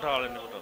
ਬਿਠਾ ਲੈਣੇ ਬਿਠਾ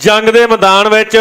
ਜੰਗ ਦੇ ਮੈਦਾਨ ਵਿੱਚ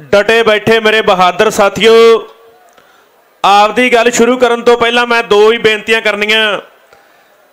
ਡਟੇ ਬੈਠੇ ਮੇਰੇ ਬਹਾਦਰ ਸਾਥੀਓ, ਆਪਦੀ ਗੱਲ ਸ਼ੁਰੂ ਕਰਨ ਤੋਂ ਪਹਿਲਾਂ ਮੈਂ ਦੋ ਹੀ ਬੇਨਤੀਆਂ ਕਰਨੀਆਂ।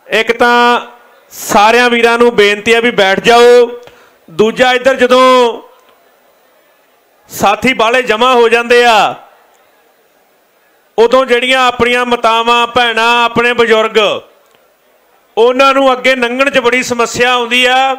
ਇੱਕ ਤਾਂ ਸਾਰਿਆਂ ਵੀਰਾਂ ਨੂੰ ਬੇਨਤੀ ਹੈ ਵੀ ਬੈਠ ਜਾਓ। ਦੂਜਾ, ਇੱਧਰ ਜਦੋਂ ਸਾਥੀ ਬਾਲੇ ਜਮਾ ਹੋ ਜਾਂਦੇ ਆ, ਉਦੋਂ ਜਿਹੜੀਆਂ ਆਪਣੀਆਂ ਮਤਾਵਾਂ, ਭੈਣਾਂ, ਆਪਣੇ ਬਜ਼ੁਰਗ ਉਹਨਾਂ ਨੂੰ ਅੱਗੇ ਲੰਘਣ 'ਚ ਬੜੀ ਸਮੱਸਿਆ ਆਉਂਦੀ ਆ।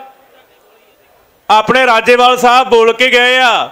ਆਪਣੇ ਰਾਜੇਵਾਲ ਸਾਹਿਬ ਬੋਲ ਕੇ ਗਏ ਆ।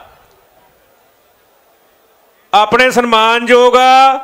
ਆਪਣੇ ਸਨਮਾਨਯੋਗ ਆ।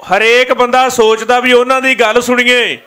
ਹਰੇਕ ਬੰਦਾ ਸੋਚਦਾ ਵੀ ਉਹਨਾਂ ਦੀ ਗੱਲ ਸੁਣੀਏ।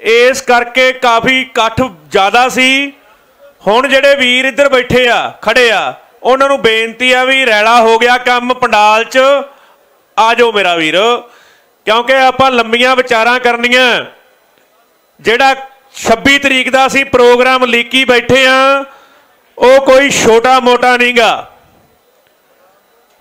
ਇਸ ਕਰਕੇ ਕਾਫੀ ਇਕੱਠ ਜ਼ਿਆਦਾ ਸੀ। ਹੁਣ ਜਿਹੜੇ ਵੀਰ ਇੱਧਰ ਬੈਠੇ ਆ, ਖੜੇ ਆ, ਉਹਨਾਂ ਨੂੰ ਬੇਨਤੀ ਆ ਵੀ ਰੈਲਾ ਹੋ ਗਿਆ ਕੰਮ ਪੰਡਾਲ 'ਚ। ਆ ਜਾਓ ਮੇਰਾ ਵੀਰ, ਕਿਉਂਕਿ ਆਪਾਂ ਲੰਮੀਆਂ ਵਿਚਾਰਾਂ ਕਰਨੀਆਂ। ਜਿਹੜਾ 26 ਤਰੀਕ ਦਾ ਅਸੀਂ ਪ੍ਰੋਗਰਾਮ ਲੀਕੀ ਬੈਠੇ ਆ, ਉਹ ਕੋਈ ਛੋਟਾ ਮੋਟਾ ਨਹੀਂਗਾ।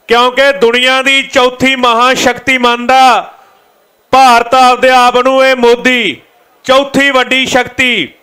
ਕਿਉਂਕਿ ਦੁਨੀਆ ਦੀ ਚੌਥੀ ਮਹਾ ਸ਼ਕਤੀ ਮੰਨਦਾ ਭਾਰਤ ਆਪਦੇ ਆਪ ਨੂੰ ਇਹ ਮੋਦੀ, ਚੌਥੀ ਵੱਡੀ ਸ਼ਕਤੀ।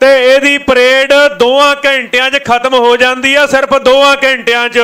ਤੇ ਇਹਦੀ ਪਰੇਡ ਦੋਆਂ ਘੰਟਿਆਂ 'ਚ ਖਤਮ ਹੋ ਜਾਂਦੀ ਆ, ਸਿਰਫ ਦੋਆਂ ਘੰਟਿਆਂ 'ਚ।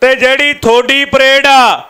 ਤੇ ਜਿਹੜੀ ਥੋੜੀ ਪਰੇਡ ਆ,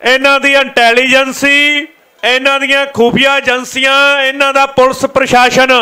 ਇਹਨਾਂ ਦੀ ਇੰਟੈਲੀਜੈਂਸੀ ਇਹਨਾਂ ਦੀਆਂ ਖੂਫੀਆ ਏਜੰਸੀਆਂ, ਇਹਨਾਂ ਦਾ ਪੁਲਿਸ ਪ੍ਰਸ਼ਾਸਨ,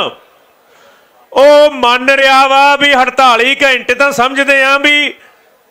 ਉਹ ਮੰਨ ਰਿਹਾ ਵਾ ਵੀ 48 ਘੰਟੇ ਤਾਂ ਸਮਝਦੇ ਆ ਵੀ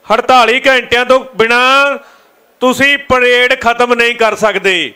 48 ਘੰਟਿਆਂ ਤੋਂ ਬਿਨਾ ਤੁਸੀਂ ਪਰੇਡ ਖਤਮ ਨਹੀਂ ਕਰ ਸਕਦੇ।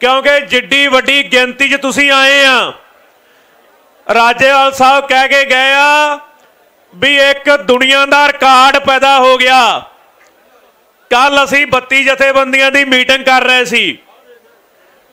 ਕਿਉਂਕਿ ਜਿੱਡੀ ਵੱਡੀ ਗਿਣਤੀ 'ਚ ਤੁਸੀਂ ਆਏ ਆ, ਰਾਜੇਵਾਲ ਸਾਹਿਬ ਕਹਿ ਕੇ ਗਏ ਆ ਵੀ ਇੱਕ ਦੁਨੀਆ ਦਾ ਰਿਕਾਰਡ ਪੈਦਾ ਹੋ ਗਿਆ। ਕੱਲ ਅਸੀਂ 32 ਜਥੇਬੰਦੀਆਂ ਦੀ ਮੀਟਿੰਗ ਕਰ ਰਹੇ ਸੀ।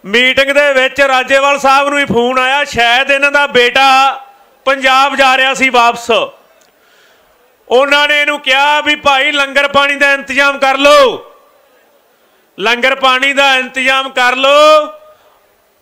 ਮੀਟਿੰਗ ਦੇ ਵਿੱਚ ਰਾਜੇਵਾਲ ਸਾਹਿਬ ਨੂੰ ਹੀ ਫੋਨ ਆਇਆ। ਸ਼ਾਇਦ ਇਹਨਾਂ ਦਾ ਬੇਟਾ ਪੰਜਾਬ ਜਾ ਰਿਹਾ ਸੀ ਵਾਪਸ। ਉਹਨਾਂ ਨੇ ਇਹਨੂੰ ਕਿਹਾ ਵੀ ਭਾਈ ਲੰਗਰ ਪਾਣੀ ਦਾ ਇੰਤਜ਼ਾਮ ਕਰ ਲਓ। ਲੰਗਰ ਪਾਣੀ ਦਾ ਇੰਤਜ਼ਾਮ ਕਰ ਲਓ।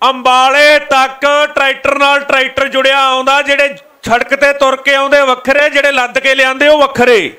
ਅੰਬਾਲੇ ਤੱਕ ਟਰੈਕਟਰ ਨਾਲ ਟਰੈਕਟਰ ਜੁੜਿਆ ਆਉਂਦਾ, ਜਿਹੜੇ ਸੜਕ ਤੇ ਤੁਰ ਕੇ ਆਉਂਦੇ ਵੱਖਰੇ, ਜਿਹੜੇ ਲੱਦ ਕੇ ਲਿਆਂਦੇ ਉਹ ਵੱਖਰੇ।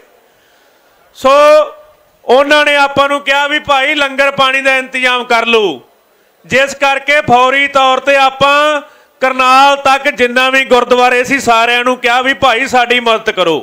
ਸੋ ਉਹਨਾਂ ਨੇ ਆਪਾਂ ਨੂੰ ਕਿਹਾ ਵੀ ਭਾਈ ਲੰਗਰ ਪਾਣੀ ਦਾ ਇੰਤਜ਼ਾਮ ਕਰ ਲਓ। ਜਿਸ ਕਰਕੇ ਫੌਰੀ ਤੌਰ ਤੇ ਆਪਾਂ ਕਰਨਾਲ ਤੱਕ ਜਿੰਨਾ ਵੀ ਗੁਰਦੁਆਰੇ ਸੀ ਸਾਰਿਆਂ ਨੂੰ ਕਿਹਾ ਵੀ ਭਾਈ ਸਾਡੀ ਮਦਦ ਕਰੋ।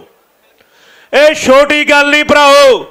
ਇਹ ਛੋਟੀ ਗੱਲ ਨਹੀਂ ਭਰਾਓ।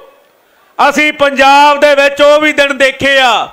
ਅਸੀਂ ਪੰਜਾਬ ਦੇ ਵਿੱਚ ਉਹ ਵੀ ਦਿਨ ਦੇਖੇ ਆ,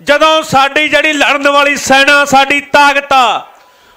ਜਦੋਂ ਸਾਡੀ ਜਿਹੜੀ ਲੜਨ ਵਾਲੀ ਸੈਨਾ, ਸਾਡੀ ਤਾਕਤ ਆ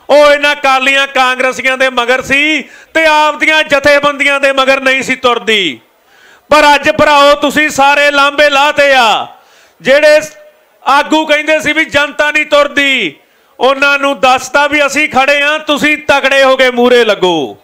ਉਹ ਇਹਨਾਂ ਕਾਲੀਆਂ ਕਾਂਗਰਸੀਆਂ ਦੇ ਮਗਰ ਸੀ ਤੇ ਆਪਦੀਆਂ ਜਥੇਬੰਦੀਆਂ ਦੇ ਮਗਰ ਨਹੀਂ ਸੀ ਤੁਰਦੀ। ਪਰ ਅੱਜ ਭਰਾਓ, ਤੁਸੀਂ ਸਾਰੇ ਲਾਂਬੇ ਲਾਤੇ ਆ। ਜਿਹੜੇ ਆਗੂ ਕਹਿੰਦੇ ਸੀ ਵੀ ਜਨਤਾ ਨਹੀਂ ਤੁਰਦੀ, ਉਹਨਾਂ ਨੂੰ ਦੱਸਤਾ ਵੀ ਅਸੀਂ ਖੜੇ ਆ, ਤੁਸੀਂ ਤਕੜੇ ਹੋ ਕੇ ਮੂਰੇ ਲੱਗੋ।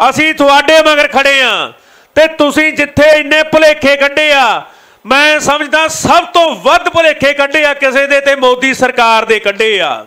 ਅਸੀਂ ਤੁਹਾਡੇ ਮਗਰ ਖੜੇ ਆ ਤੇ ਤੁਸੀਂ ਜਿੱਥੇ ਇੰਨੇ ਭੁਲੇਖੇ ਕੱਢੇ ਆ, ਮੈਂ ਸਮਝਦਾ ਸਭ ਤੋਂ ਵੱਧ ਭੁਲੇਖੇ ਕੱਢੇ ਆ ਕਿਸੇ ਦੇ ਤੇ ਮੋਦੀ ਸਰਕਾਰ ਦੇ ਕੱਢੇ ਆ।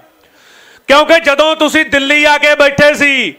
ਕਿਉਂਕਿ ਜਦੋਂ ਤੁਸੀਂ ਦਿੱਲੀ ਆ ਕੇ ਬੈਠੇ ਸੀ,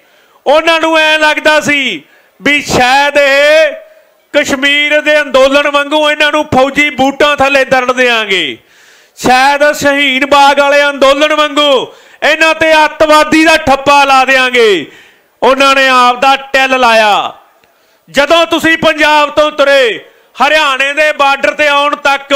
ਉਹਨਾਂ ਨੂੰ ਐ ਲੱਗਦਾ ਸੀ ਵੀ ਸ਼ਾਇਦ ਇਹ ਕਸ਼ਮੀਰ ਦੇ ਅੰਦੋਲਨ ਵਾਂਗੂ ਇਹਨਾਂ ਨੂੰ ਫੌਜੀ ਬੂਟਾਂ ਥੱਲੇ ਦਰੜ ਦੇਾਂਗੇ ਸ਼ਾਇਦ ਸ਼ਹੀਨ ਬਾਗ ਵਾਲੇ ਅੰਦੋਲਨ ਵਾਂਗੂ ਇਹਨਾਂ ਤੇ ਅੱਤਵਾਦੀ ਦਾ ਠੱਪਾ ਲਾ ਦੇਾਂਗੇ ਉਹਨਾਂ ਨੇ ਆਪ ਦਾ ਟੈਲ ਲਾਇਆ। ਜਦੋਂ ਤੁਸੀਂ ਪੰਜਾਬ ਤੋਂ ਤੁਰੇ, ਹਰਿਆਣੇ ਦੇ ਬਾਰਡਰ ਤੇ ਆਉਣ ਤੱਕ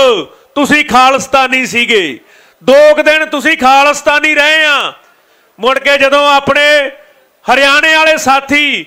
ਤੁਸੀਂ ਖਾਲਸਤਾਨੀ ਸੀਗੇ। ਦੋ ਕੁ ਦਿਨ ਤੁਸੀਂ ਖਾਲਸਤਾਨੀ ਰਹੇ ਆ। ਮੁੜ ਕੇ ਜਦੋਂ ਆਪਣੇ ਹਰਿਆਣੇ ਵਾਲੇ ਸਾਥੀ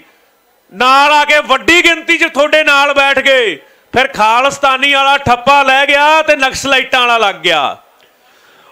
ਨਾਲ ਆ ਕੇ ਵੱਡੀ ਗਿਣਤੀ 'ਚ ਤੁਹਾਡੇ ਨਾਲ ਬੈਠ ਗਏ, ਫਿਰ ਖਾਲਸਤਾਨੀ ਵਾਲਾ ਠੱਪਾ ਲੈ ਗਿਆ ਤੇ ਨਕਸਲਾਈਟਾਂ ਵਾਲਾ ਲੱਗ ਗਿਆ।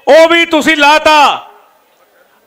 ਉਹ ਵੀ ਤੁਸੀਂ ਲਾਤਾ।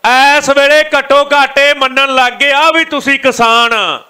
ਐਸ ਵੇਲੇ ਘੱਟੋ ਘਾਟੇ ਮੰਨਣ ਲੱਗ ਗਏ ਆ ਵੀ ਤੁਸੀਂ ਕਿਸਾਨ ਆ।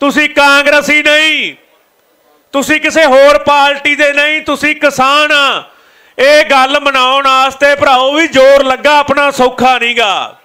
ਤੁਸੀਂ ਕਾਂਗਰਸੀ ਨਹੀਂ, ਤੁਸੀਂ ਕਿਸੇ ਹੋਰ ਪਾਰਟੀ ਦੇ ਨਹੀਂ, ਤੁਸੀਂ ਕਿਸਾਨ ਆ। ਇਹ ਗੱਲ ਮਨਾਉਣ ਵਾਸਤੇ ਭਰਾਓ ਵੀ ਜ਼ੋਰ ਲੱਗਾ, ਆਪਣਾ ਸੌਖਾ ਨਹੀਂਗਾ।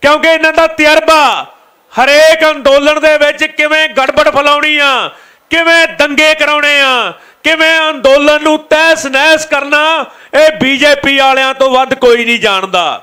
ਕਿਉਂਕਿ ਇਹਨਾਂ ਦਾ ਤਜਰਬਾ ਹਰੇਕ ਅੰਦੋਲਨ ਦੇ ਵਿੱਚ ਕਿਵੇਂ ਗੜਬੜ ਫਲਾਉਣੀ ਆ, ਕਿਵੇਂ ਦੰਗੇ ਕਰਾਉਣੇ ਆ, ਕਿਵੇਂ ਅੰਦੋਲਨ ਨੂੰ ਤਹਿਸ ਨਹਿਸ ਕਰਨਾ, ਇਹ ਬੀਜੇਪੀ ਵਾਲਿਆਂ ਤੋਂ ਵੱਧ ਕੋਈ ਨਹੀਂ ਜਾਣਦਾ।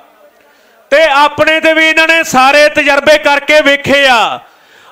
ਤੇ ਆਪਣੇ ਤੇ ਵੀ ਇਹਨਾਂ ਨੇ ਸਾਰੇ ਤਜਰਬੇ ਕਰਕੇ ਵੇਖੇ ਆ।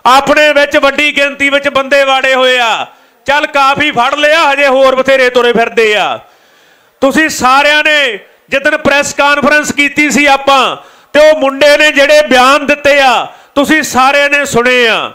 ਆਪਣੇ ਵਿੱਚ ਵੱਡੀ ਗਿਣਤੀ ਵਿੱਚ ਬੰਦੇ ਵਾੜੇ ਹੋਏ ਆ। ਚੱਲ ਕਾਫੀ ਫੜ ਲਿਆ, ਹਜੇ ਹੋਰ ਬਥੇਰੇ ਤੁਰੇ ਫਿਰਦੇ ਆ। ਤੁਸੀਂ ਸਾਰਿਆਂ ਨੇ ਜਿੱਦਣ ਪ੍ਰੈਸ ਕਾਨਫਰੰਸ ਕੀਤੀ ਸੀ ਆਪਾਂ, ਤੇ ਉਹ ਮੁੰਡੇ ਨੇ ਜਿਹੜੇ ਬਿਆਨ ਦਿੱਤੇ ਆ, ਤੁਸੀਂ ਸਾਰਿਆਂ ਨੇ ਸੁਣੇ ਆ।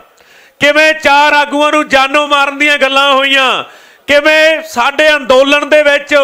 ਕਿਵੇਂ ਚਾਰ ਆਗੂਆਂ ਨੂੰ ਜਾਨੋਂ ਮਾਰਨ ਦੀਆਂ ਗੱਲਾਂ ਹੋਈਆਂ, ਕਿਵੇਂ ਸਾਡੇ ਅੰਦੋਲਨ ਦੇ ਵਿੱਚ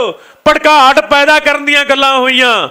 ਭੜਕਾਟ ਪੈਦਾ ਕਰਨ ਦੀਆਂ ਗੱਲਾਂ ਹੋਈਆਂ,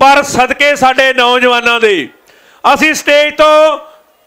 ਪਰ ਸਦਕੇ ਸਾਡੇ ਨੌਜਵਾਨਾਂ ਦੇ, ਅਸੀਂ ਸਟੇਜ ਤੋਂ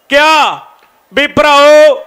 ਕਿਹਾ ਵੀ ਭਰਾਓ,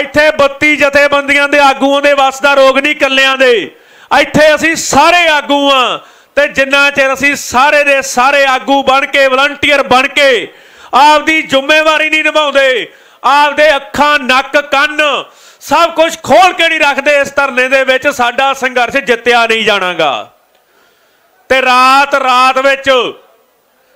ਇੱਥੇ 32 ਜਥੇਬੰਦੀਆਂ ਦੇ ਆਗੂਆਂ ਦੇ ਵਸ ਦਾ ਰੋਗ ਨਹੀਂ ਕੱਲਿਆਂ ਦੇ। ਇੱਥੇ ਅਸੀਂ ਸਾਰੇ ਆਗੂ ਆ ਤੇ ਜਿੰਨਾ ਚਿਰ ਅਸੀਂ ਸਾਰੇ ਦੇ ਸਾਰੇ ਆਗੂ ਬਣ ਕੇ ਵਲੰਟੀਅਰ ਬਣ ਕੇ ਆਪਦੀ ਜ਼ਿੰਮੇਵਾਰੀ ਨਹੀਂ ਨਿਭਾਉਂਦੇ, ਆਪਦੇ ਅੱਖਾਂ, ਨੱਕ, ਕੰਨ ਸਭ ਕੁਝ ਖੋਲ ਕੇ ਨਹੀਂ ਰੱਖਦੇ, ਇਸ ਧਰਨੇ ਦੇ ਵਿੱਚ ਸਾਡਾ ਸੰਘਰਸ਼ ਜਿੱਤਿਆ ਨਹੀਂ ਜਾਣਾਗਾ। ਤੇ ਰਾਤ ਰਾਤ ਵਿੱਚ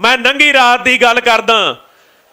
ਮੈਂ ਨੰਗੀ ਰਾਤ ਦੀ ਗੱਲ ਕਰਦਾ,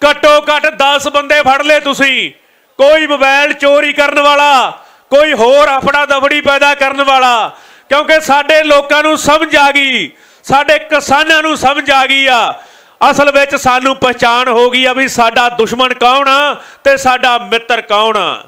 ਘੱਟੋ ਘੱਟ 10 ਬੰਦੇ ਫੜ ਲਏ ਤੁਸੀਂ, ਕੋਈ ਮੋਬਾਈਲ ਚੋਰੀ ਕਰਨ ਵਾਲਾ, ਕੋਈ ਹੋਰ ਅਫੜਾ ਦਫੜੀ ਪੈਦਾ ਕਰਨ ਵਾਲਾ ਕਿਉਂਕਿ ਸਾਡੇ ਲੋਕਾਂ ਨੂੰ ਸਮਝ ਆ ਗਈ, ਸਾਡੇ ਕਿਸਾਨਾਂ ਨੂੰ ਸਮਝ ਆ ਗਈ ਆ। ਅਸਲ ਵਿੱਚ ਸਾਨੂੰ ਪਛਾਣ ਹੋ ਗਈ ਆ ਵੀ ਸਾਡਾ ਦੁਸ਼ਮਣ ਕੌਣ ਆ ਤੇ ਸਾਡਾ ਮਿੱਤਰ ਕੌਣ ਆ।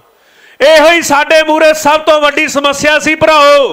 ਇਹੋ ਹੀ ਸਾਡੇ ਮੂਰੇ ਸਭ ਤੋਂ ਵੱਡੀ ਸਮੱਸਿਆ ਸੀ ਭਰਾਓ।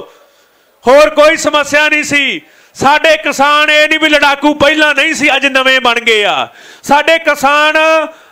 ਹੋਰ ਕੋਈ ਸਮੱਸਿਆ ਨਹੀਂ ਸੀ। ਸਾਡੇ ਕਿਸਾਨ ਇਹ ਨਹੀਂ ਵੀ ਲੜਾਕੂ ਪਹਿਲਾਂ ਨਹੀਂ ਸੀ, ਅੱਜ ਨਵੇਂ ਬਣ ਗਏ ਆ। ਸਾਡੇ ਕਿਸਾਨ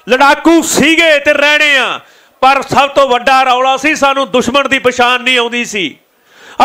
ਲੜਾਕੂ ਸੀਗੇ ਤੇ ਰਹਿਣੇ ਆ, ਪਰ ਸਭ ਤੋਂ ਵੱਡਾ ਰੌਲਾ ਸੀ ਸਾਨੂੰ ਦੁਸ਼ਮਣ ਦੀ ਪਛਾਣ ਨਹੀਂ ਆਉਂਦੀ ਸੀ।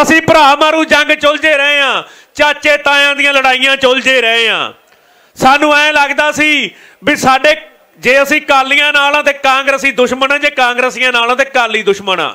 ਅਸੀਂ ਭਰਾ ਮਾਰੂ ਜੰਗ ਚੁਲਝੇ ਰਹੇ ਆ ਚਾਚੇ ਤਾਇਆਂ ਦੀਆਂ ਲੜਾਈਆਂ ਚੁਲਝੇ ਰਹੇ ਆ ਸਾਨੂੰ ਐ ਲੱਗਦਾ ਸੀ ਵੀ ਸਾਡੇ ਜੇ ਅਸੀਂ ਕਾਲੀਆਂ ਨਾਲ ਆ ਤੇ ਕਾਂਗਰਸੀ ਦੁਸ਼ਮਣ ਆ ਜੇ ਕਾਂਗਰਸੀਆਂ ਨਾਲ ਆ ਤੇ ਕਾਲੀ ਦੁਸ਼ਮਣ ਆ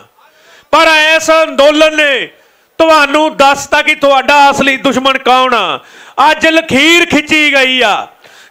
ਪਰ ਇਸ ਅੰਦੋਲਨ ਨੇ ਤੁਹਾਨੂੰ ਦੱਸਤਾ ਕਿ ਤੁਹਾਡਾ ਅਸਲੀ ਦੁਸ਼ਮਣ ਕੌਣ ਆ। ਅੱਜ ਲਖੀਰ ਖਿੱਚੀ ਗਈ ਆ।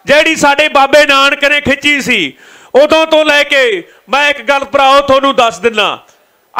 ਜਿਹੜੀ ਸਾਡੇ ਬਾਬੇ ਨਾਨਕ ਨੇ ਖਿੱਚੀ ਸੀ, ਉਦੋਂ ਤੋਂ ਲੈ ਕੇ ਮੈਂ ਇੱਕ ਗੱਲ ਭਰਾਓ ਤੁਹਾਨੂੰ ਦੱਸ ਦਿੰਨਾ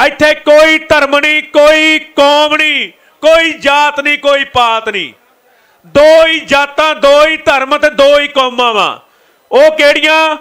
ਇੱਥੇ ਕੋਈ ਧਰਮ ਨਹੀਂ, ਕੋਈ ਕੌਮ ਨਹੀਂ, ਕੋਈ ਜਾਤ ਨਹੀਂ, ਕੋਈ ਪਾਤ ਨਹੀਂ। ਦੋ ਹੀ ਜਾਤਾਂ, ਦੋ ਹੀ ਧਰਮ ਤੇ ਦੋ ਹੀ ਕੌਮਾਂ ਵਾ। ਉਹ ਕਿਹੜੀਆਂ?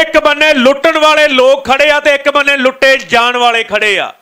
ਇੱਕ ਬੰਨੇ ਲੁੱਟਣ ਵਾਲੇ ਲੋਕ ਖੜੇ ਆ ਤੇ ਇੱਕ ਬੰਨੇ ਲੁੱਟੇ ਜਾਣ ਵਾਲੇ ਖੜੇ ਆ।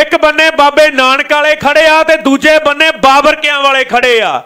ਇੱਕ ਬੰਨੇ ਬਾਬੇ ਨਾਨਕ ਵਾਲੇ ਖੜੇ ਆ ਤੇ ਦੂਜੇ ਬੰਨੇ ਬਾਬਰ ਕਿਆਂ ਵਾਲੇ ਖੜੇ ਆ।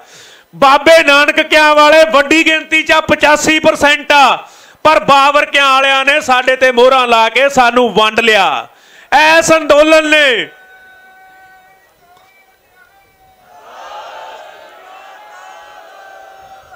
ਬਾਬੇ ਨਾਨਕ ਕਿਆਂ ਵਾਲੇ ਵੱਡੀ ਗਿਣਤੀ 'ਚ 85% ਆ। ਪਰ ਬਾਬਰ ਕਿਆਂ ਵਾਲਿਆਂ ਨੇ ਸਾਡੇ ਤੇ ਮੋਹਰਾਂ ਲਾ ਕੇ ਸਾਨੂੰ ਵੰਡ ਲਿਆ। ਐਸ ਅੰਦੋਲਨ ਨੇ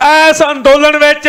ਐਸ ਅੰਦੋਲਨ ਵਿੱਚ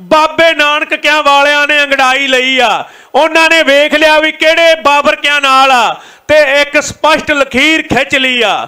ਬਾਬੇ ਨਾਨਕ ਕਿਆਂ ਵਾਲਿਆਂ ਨੇ ਅੰਗੜਾਈ ਲਈ ਆ। ਉਹਨਾਂ ਨੇ ਵੇਖ ਲਿਆ ਵੀ ਕਿਹੜੇ ਬਾਬਰ ਕਿਆਂ ਨਾਲ ਆ ਤੇ ਇੱਕ ਸਪਸ਼ਟ ਲਖੀਰ ਖਿੱਚ ਲਈ ਆ।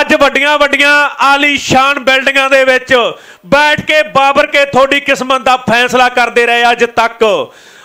ਅੱਜ ਵੱਡੀਆਂ ਵੱਡੀਆਂ ਆਲੀਸ਼ਾਨ ਬਿਲਡਿੰਗਾਂ ਦੇ ਵਿੱਚ ਬੈਠ ਕੇ ਬਾਬਰ ਕੇ ਤੁਹਾਡੀ ਕਿਸਮਤ ਦਾ ਫੈਸਲਾ ਕਰਦੇ ਰਹੇ ਅੱਜ ਤੱਕ।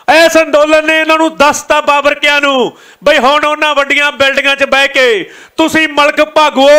ਇਸ ਅੰਦੋਲਨ ਨੇ ਇਹਨਾਂ ਨੂੰ ਦੱਸਤਾ ਬਾਬਰਕਿਆਂ ਨੂੰ, ਬਈ ਹੁਣ ਉਹਨਾਂ ਵੱਡੀਆਂ ਬਿਲਡਿੰਗਾਂ 'ਚ ਬਹਿ ਕੇ ਤੁਸੀਂ ਮਲਕ ਭਾਗੋ,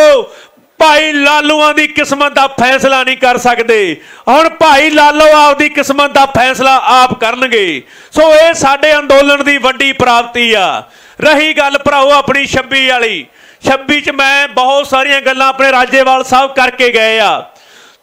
ਭਾਈ ਲਾਲੂਆਂ ਦੀ ਕਿਸਮਤ ਦਾ ਫੈਸਲਾ ਨਹੀਂ ਕਰ ਸਕਦੇ। ਹੁਣ ਭਾਈ ਲਾਲੋ ਆਪਦੀ ਕਿਸਮਤ ਦਾ ਫੈਸਲਾ ਆਪ ਕਰਨਗੇ। ਸੋ ਇਹ ਸਾਡੇ ਅੰਦੋਲਨ ਦੀ ਵੱਡੀ ਪ੍ਰਾਪਤੀ ਆ। ਰਹੀ ਗੱਲ ਭਰਾਓ ਆਪਣੀ 26 ਵਾਲੀ। 26 ਚ ਮੈਂ ਬਹੁਤ ਸਾਰੀਆਂ ਗੱਲਾਂ ਆਪਣੇ ਰਾਜੇਵਾਲ ਸਾਹਿਬ ਕਰਕੇ ਗਏ ਆ।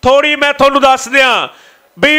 ਥੋੜੀ ਮੈਂ ਤੁਹਾਨੂੰ ਦੱਸ ਦਿਆਂ ਵੀ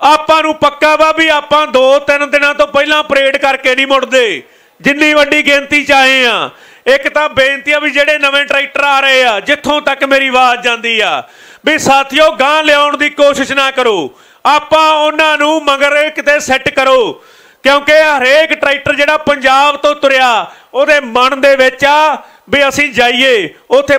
ਆਪਾਂ ਨੂੰ ਪੱਕਾ ਵਾ ਵੀ ਆਪਾਂ 2-3 ਦਿਨਾਂ ਤੋਂ ਪਹਿਲਾਂ ਪਰੇਡ ਕਰਕੇ ਨਹੀਂ ਮੁੜਦੇ। ਜਿੰਨੀ ਵੱਡੀ ਗਿਣਤੀ ਚ ਆਏ ਆ। ਇੱਕ ਤਾਂ ਬੇਨਤੀ ਆ ਵੀ ਜਿਹੜੇ ਨਵੇਂ ਟਰੈਕਟਰ ਆ ਰਹੇ ਆ, ਜਿੱਥੋਂ ਤੱਕ ਮੇਰੀ ਆਵਾਜ਼ ਜਾਂਦੀ ਆ, ਵੀ ਸਾਥੀਓ ਗਾਂ ਲਿਆਉਣ ਦੀ ਕੋਸ਼ਿਸ਼ ਨਾ ਕਰੋ। ਆਪਾਂ ਉਹਨਾਂ ਨੂੰ ਮਗਰ ਕਿਤੇ ਸੈੱਟ ਕਰੋ। ਕਿਉਂਕਿ ਹਰੇਕ ਟਰੈਕਟਰ ਜਿਹੜਾ ਪੰਜਾਬ ਤੋਂ ਤੁਰਿਆ, ਉਹਦੇ ਮਨ ਦੇ ਵਿੱਚ ਆ ਵੀ ਅਸੀਂ ਜਾਈਏ, ਉਥੇ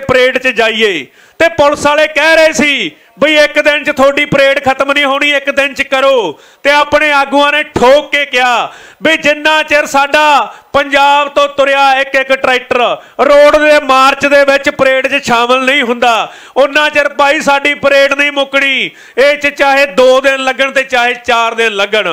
ਪਰੇਡ 'ਚ ਜਾਈਏ। ਤੇ ਪੁਲਿਸ ਵਾਲੇ ਕਹਿ ਰਹੇ ਸੀ ਬਈ ਇੱਕ ਦਿਨ 'ਚ ਤੁਹਾਡੀ ਪਰੇਡ ਖਤਮ ਨਹੀਂ ਹੋਣੀ, ਇੱਕ ਦਿਨ 'ਚ ਕਰੋ। ਤੇ ਆਪਣੇ ਆਗੂਆਂ ਨੇ ਠੋਕ ਕੇ ਕਿਹਾ ਵੀ ਜਿੰਨਾ ਚਿਰ ਸਾਡਾ ਪੰਜਾਬ ਤੋਂ ਤੁਰਿਆ ਇੱਕ ਇੱਕ ਟਰੈਕਟਰ ਰੋਡ ਦੇ ਮਾਰਚ ਦੇ ਵਿੱਚ ਪਰੇਡ 'ਚ ਸ਼ਾਮਲ ਨਹੀਂ ਹੁੰਦਾ ਉਹਨਾਂ ਚਿਰ ਭਾਈ ਸਾਡੀ ਪਰੇਡ ਨਹੀਂ ਮੁੱਕਣੀ, ਇਹ 'ਚ ਚਾਹੇ 2 ਦਿਨ ਲੱਗਣ ਤੇ ਚਾਹੇ 4 ਦਿਨ ਲੱਗਣ।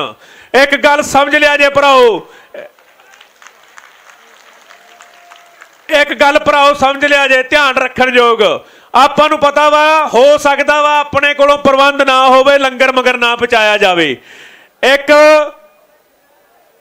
ਇੱਕ ਗੱਲ ਸਮਝ ਲਿਆ ਜੇ ਭਰਾਓ। ਇੱਕ ਗੱਲ ਭਰਾਓ ਸਮਝ ਲਿਆ ਜੇ, ਧਿਆਨ ਰੱਖਣ ਯੋਗ। ਆਪਾਂ ਨੂੰ ਪਤਾ ਵਾ, ਹੋ ਸਕਦਾ ਵਾ ਆਪਣੇ ਕੋਲੋਂ ਪ੍ਰਬੰਧ ਨਾ ਹੋਵੇ, ਲੰਗਰ ਮਗਰ ਨਾ ਪਹੁੰਚਾਇਆ ਜਾਵੇ। ਇੱਕ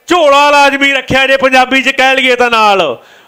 ਝੋਲਾ ਲਾਜ਼ਮੀ ਰੱਖਿਆ ਜੇ ਪੰਜਾਬੀ 'ਚ ਕਹਿ ਲਈਏ ਤਾਂ ਨਾਲ।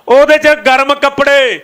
ਉਹਦੇ 'ਚ ਗਰਮ ਕੱਪੜੇ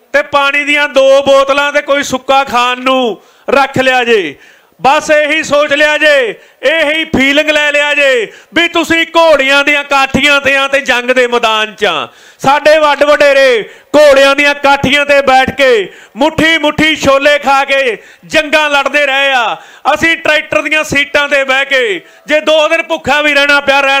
ਤੇ ਪਾਣੀ ਦੀਆਂ ਦੋ ਬੋਤਲਾਂ ਤੇ ਕੋਈ ਸੁੱਕਾ ਖਾਣ ਨੂੰ ਰੱਖ ਲਿਆ ਜੇ। ਬਸ ਇਹੀ ਸੋਚ ਲਿਆ ਜੇ, ਇਹੀ ਫੀਲਿੰਗ ਲੈ ਲਿਆ ਜੇ ਵੀ ਤੁਸੀਂ ਘੋੜੀਆਂ ਦੀਆਂ ਕਾਠੀਆਂ ਤੇ ਆ ਤੇ ਜੰਗ ਦੇ ਮੈਦਾਨ 'ਚ ਆ। ਸਾਡੇ ਵੱਡ ਵਡੇਰੇ ਘੋੜਿਆਂ ਦੀਆਂ ਕਾਠੀਆਂ ਤੇ ਬੈਠ ਕੇ ਮੁੱਠੀ ਮੁੱਠੀ ਛੋਲੇ ਖਾ ਕੇ ਜੰਗਾਂ ਲੜਦੇ ਰਹੇ ਆ। ਅਸੀਂ ਟਰੈਕਟਰ ਦੀਆਂ ਸੀਟਾਂ ਤੇ ਬਹਿ ਕੇ ਜੇ ਦੋ ਦਿਨ ਭੁੱਖਾ ਵੀ ਰਹਿਣਾ ਪਿਆ, ਰਹਿ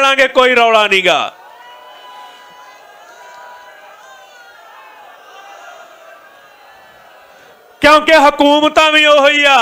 ਲਾਂਗੇ, ਕੋਈ ਰੌਲਾ ਨਹੀਂਗਾ ਕਿਉਂਕਿ ਹਕੂਮਤਾਂ ਵੀ ਉਹੀ ਆ।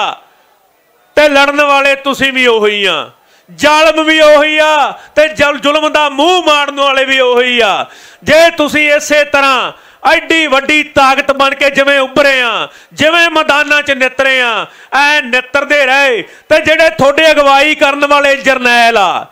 ਤੇ ਲੜਨ ਵਾਲੇ ਤੁਸੀਂ ਵੀ ਉਹੀ ਆ। ਜ਼ਾਲਮ ਵੀ ਉਹੀ ਆ ਤੇ ਜ਼ਲ- ਜ਼ੁਲਮ ਦਾ ਮੂੰਹ ਮਾਰਨ ਵਾਲੇ ਵੀ ਉਹੀ ਆ। ਜੇ ਤੁਸੀਂ ਇਸੇ ਤਰ੍ਹਾਂ ਐਡੀ ਵੱਡੀ ਤਾਕਤ ਬਣ ਕੇ ਜਿਵੇਂ ਉੱਭਰੇ ਆ, ਜਿਵੇਂ ਮੈਦਾਨਾਂ 'ਚ ਨਿਤਰੇ ਆ, ਐ ਨਿਤਰਦੇ ਰਹੇ ਤੇ ਜਿਹੜੇ ਤੁਹਾਡੇ ਅਗਵਾਈ ਕਰਨ ਵਾਲੇ ਜਰਨੈਲ ਆ,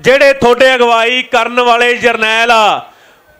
ਜਿਹੜੇ ਤੁਹਾਡੇ ਅਗਵਾਈ ਕਰਨ ਵਾਲੇ ਜਰਨੈਲ ਆ,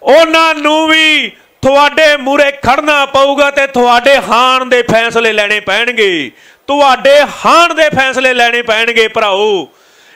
ਉਹਨਾਂ ਨੂੰ ਵੀ ਤੁਹਾਡੇ ਮੂਰੇ ਖੜਨਾ ਪਊਗਾ ਤੇ ਤੁਹਾਡੇ ਹਾਣ ਦੇ ਫੈਸਲੇ ਲੈਣੇ ਪੈਣਗੇ। ਤੁਹਾਡੇ ਹਾਣ ਦੇ ਫੈਸਲੇ ਲੈਣੇ ਪੈਣਗੇ ਭਰਾਓ।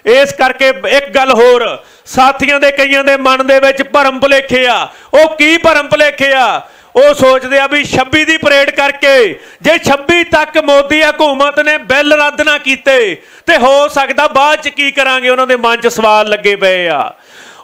ਇਸ ਕਰਕੇ ਇੱਕ ਗੱਲ ਹੋਰ, ਸਾਥੀਆਂ ਦੇ ਕਈਆਂ ਦੇ ਮਨ ਦੇ ਵਿੱਚ ਭਰਮ ਭੁਲੇਖੇ ਆ। ਉਹ ਕੀ ਭਰਮ ਭੁਲੇਖੇ ਆ? ਉਹ ਸੋਚਦੇ ਆ ਵੀ 26 ਦੀ ਪਰੇਡ ਕਰਕੇ, ਜੇ 26 ਤੱਕ ਮੋਦੀ ਹਕੂਮਤ ਨੇ ਬਿੱਲ ਰੱਦ ਨਾ ਕੀਤੇ, ਤੇ ਹੋ ਸਕਦਾ ਬਾਅਦ ਚ ਕੀ ਕਰਾਂਗੇ? ਉਹਨਾਂ ਦੇ ਮਨ 'ਚ ਸਵਾਲ ਲੱਗੇ ਪਏ ਆ।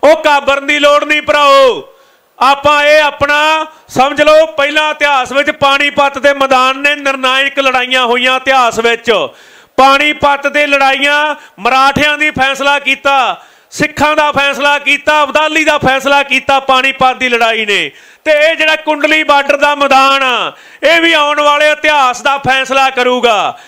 ਉਹ ਕਾਬਰਨ ਦੀ ਲੋੜ ਨਹੀਂ ਭਰਾਓ। ਆਪਾਂ ਇਹ ਆਪਣਾ ਸਮਝ ਲਓ, ਪਹਿਲਾਂ ਇਤਿਹਾਸ ਵਿੱਚ ਪਾਣੀਪਤ ਦੇ ਮੈਦਾਨ ਨੇ ਨਿਰਣਾਇਕ ਲੜਾਈਆਂ ਹੋਈਆਂ ਇਤਿਹਾਸ ਵਿੱਚ। ਪਾਣੀਪਤ ਦੇ ਲੜਾਈਆਂ ਮਰਾਠਿਆਂ ਦੀ ਫੈਸਲਾ ਕੀਤਾ। ਸਿੱਖਾਂ ਦਾ ਫੈਸਲਾ ਕੀਤਾ, ਅਬਦਾਲੀ ਦਾ ਫੈਸਲਾ ਕੀਤਾ, ਪਾਣੀਪਤ ਦੀ ਲੜਾਈ ਨੇ। ਤੇ ਇਹ ਜਿਹੜਾ ਕੁੰਡਲੀ ਬਾਰਡਰ ਦਾ ਮੈਦਾਨ ਆ, ਇਹ ਵੀ ਆਉਣ ਵਾਲੇ ਇਤਿਹਾਸ ਦਾ ਫੈਸਲਾ ਕਰੂਗਾ।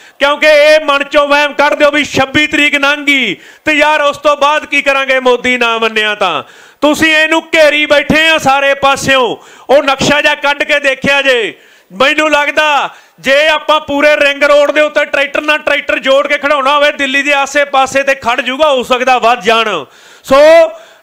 ਕਿਉਂਕਿ ਇਹ ਮਨ ਚੋਂ ਵਹਿਮ ਕੱਢ ਦਿਓ ਵੀ 26 ਤਰੀਕ ਲੰਘੀ ਤੇ ਯਾਰ ਉਸ ਤੋਂ ਬਾਅਦ ਕੀ ਕਰਾਂਗੇ ਮੋਦੀ ਨਾ ਮੰਨਿਆ ਤਾਂ। ਤੁਸੀਂ ਇਹਨੂੰ ਘੇਰੀ ਬੈਠੇ ਆ ਸਾਰੇ ਪਾਸਿਓਂ। ਉਹ ਨਕਸ਼ਾ ਜਿਹਾ ਕੱਢ ਕੇ ਦੇਖਿਆ ਜੇ। ਮੈਨੂੰ ਲੱਗਦਾ ਜੇ ਆਪਾਂ ਪੂਰੇ ਰਿੰਗ ਰੋਡ ਦੇ ਉੱਤੇ ਟਰੈਕਟਰ ਨਾਲ ਟਰੈਕਟਰ ਜੋੜ ਕੇ ਖੜਾਉਣਾ ਹੋਵੇ, ਦਿੱਲੀ ਦੇ ਆਸੇ-ਪਾਸੇ ਤੇ ਖੜ ਜੂਗਾ ਹੋ ਸਕਦਾ ਵੱਧ ਜਾਣ। ਸੋ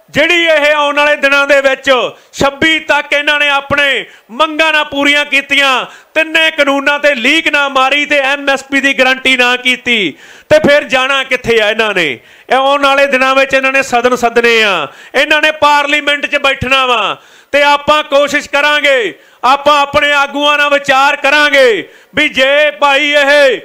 ਜਿਹੜੀ ਇਹ ਆਉਣ ਵਾਲੇ ਦਿਨਾਂ ਦੇ ਵਿੱਚ 26 ਤੱਕ ਇਹਨਾਂ ਨੇ ਆਪਣੇ ਮੰਗਾਂ ਨਾ ਪੂਰੀਆਂ ਕੀਤੀਆਂ, ਤਿੰਨੇ ਕਾਨੂੰਨਾਂ ਤੇ ਲੀਕ ਨਾ ਮਾਰੀ ਤੇ ਐਮਐਸਪੀ ਦੀ ਗਾਰੰਟੀ ਨਾ ਕੀਤੀ, ਤੇ ਫਿਰ ਜਾਣਾ ਕਿੱਥੇ ਆ ਇਹਨਾਂ ਨੇ? ਇਹ ਆਉਣ ਵਾਲੇ ਦਿਨਾਂ ਵਿੱਚ ਇਹਨਾਂ ਨੇ ਸਦਨ ਸੱਦਨੇ ਆ। ਇਹਨਾਂ ਨੇ ਪਾਰਲੀਮੈਂਟ 'ਚ ਬੈਠਣਾ ਵਾ। ਤੇ ਆਪਾਂ ਕੋਸ਼ਿਸ਼ ਕਰਾਂਗੇ, ਆਪਾਂ ਆਪਣੇ ਆਗੂਆਂ ਨਾਲ ਵਿਚਾਰ ਕਰਾਂਗੇ ਵੀ ਜੇ ਭਾਈ ਇਹ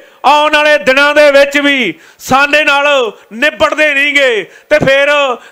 ਆਉਣ ਵਾਲੇ ਦਿਨਾਂ ਦੇ ਵਿੱਚ ਵੀ ਸਾਡੇ ਨਾਲ ਨਿਬੜਦੇ ਨਹੀਂਗੇ, ਤੇ ਫਿਰ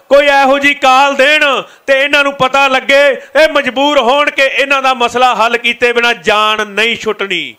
ਕੋਈ ਇਹੋ ਜੀ ਕਾਲ ਦੇਣ ਤੇ ਇਹਨਾਂ ਨੂੰ ਪਤਾ ਲੱਗੇ, ਇਹ ਮਜਬੂਰ ਹੋਣ ਕਿ ਇਹਨਾਂ ਦਾ ਮਸਲਾ ਹੱਲ ਕੀਤੇ ਬਿਨਾ ਜਾਨ ਨਹੀਂ ਛੁੱਟਣੀ।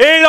ਇਹ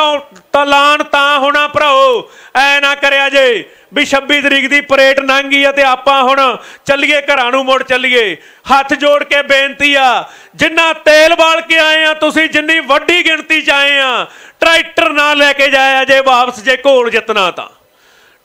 ਤਲਾਨ ਤਾਂ ਹੋਣਾ ਭਰਾਓ, ਐ ਨਾ ਕਰਿਆ ਜੇ ਵੀ 26 ਤਰੀਕ ਦੀ ਪਰੇਡ ਲੰਘੀ ਆ ਤੇ ਆਪਾਂ ਹੁਣ ਚੱਲੀਏ, ਘਰਾਂ ਨੂੰ ਮੁੜ ਚੱਲੀਏ। ਹੱਥ ਜੋੜ ਕੇ ਬੇਨਤੀ ਆ, ਜਿੰਨਾ ਤੇਲ ਬਾਲ ਕੇ ਆਏ ਆ, ਤੁਸੀਂ ਜਿੰਨੀ ਵੱਡੀ ਗਿਣਤੀ ਚ ਆਏ ਆ, ਟਰੈਕਟਰ ਨਾ ਲੈ ਕੇ ਜਾਇਆ ਜੇ ਵਾਪਸ ਜੇ ਘੋਲ ਜਿੱਤਣਾ ਤਾਂ।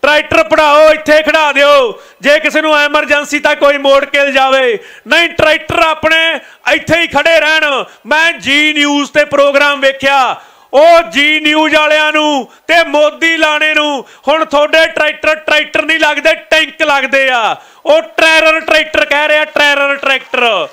ਟਰੈਕਟਰ ਪੜਾਓ ਇੱਥੇ ਖੜਾ ਦਿਓ। ਜੇ ਕਿਸੇ ਨੂੰ ਐਮਰਜੈਂਸੀ ਤਾਂ ਕੋਈ ਮੋੜ ਕੇ ਜਾਵੇ। ਨਹੀਂ, ਟਰੈਕਟਰ ਆਪਣੇ ਇੱਥੇ ਹੀ ਖੜੇ ਰਹਿਣ। ਮੈਂ ਜੀ ਨਿਊਜ਼ ਤੇ ਪ੍ਰੋਗਰਾਮ ਵੇਖਿਆ। ਉਹ ਜੀ ਨਿਊਜ਼ ਵਾਲਿਆਂ ਨੂੰ ਤੇ ਮੋਦੀ ਲਾਣੇ ਨੂੰ। ਹੁਣ ਤੁਹਾਡੇ ਟਰੈਕਟਰ ਟਰੈਕਟਰ ਨਹੀਂ ਲੱਗਦੇ, ਟੈਂਕ ਲੱਗਦੇ ਆ। ਉਹ ਟਰੈਰਰ ਟਰੈਕਟਰ ਕਹਿ ਰਿਹਾ, ਟਰੈਰਰ ਟਰੈਕਟਰ।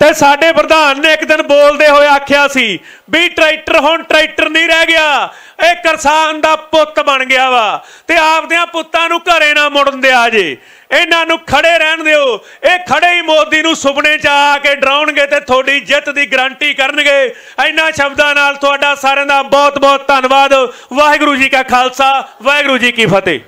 ਤੇ ਸਾਡੇ ਪ੍ਰਧਾਨ ਨੇ ਇੱਕ ਦਿਨ ਬੋਲਦੇ ਹੋਏ ਆਖਿਆ ਸੀ ਵੀ ਟਰੈਕਟਰ ਹੁਣ ਟਰੈਕਟਰ ਨਹੀਂ ਰਹਿ ਗਿਆ। ਇਹ ਕਿਸਾਨ ਦਾ ਪੁੱਤ ਬਣ ਗਿਆ ਵਾ ਤੇ ਆਪਦਿਆਂ ਪੁੱਤਾਂ ਨੂੰ ਘਰੇ ਨਾ ਮੁੜਨ ਦਿਆ ਜੇ। ਇਹਨਾਂ ਨੂੰ ਖੜੇ ਰਹਿਣ ਦਿਓ। ਇਹ ਖੜੇ ਹੀ ਮੋਦੀ ਨੂੰ ਸੁਪਨੇ 'ਚ ਆ ਕੇ ਡਰਾਉਣਗੇ ਤੇ ਤੁਹਾਡੀ ਜਿੱਤ ਦੀ ਗਾਰੰਟੀ ਕਰਨਗੇ। ਇਹਨਾਂ ਸ਼ਬਦਾਂ ਨਾਲ ਤੁਹਾਡਾ ਸਾਰਿਆਂ ਦਾ ਬਹੁਤ ਬਹੁਤ ਧੰਨਵਾਦ। ਵਾਹਿਗੁਰੂ ਜੀ ਕਾ ਖਾਲਸਾ, ਵਾਹਿਗੁਰੂ ਜੀ ਕੀ ਫਤਿਹ।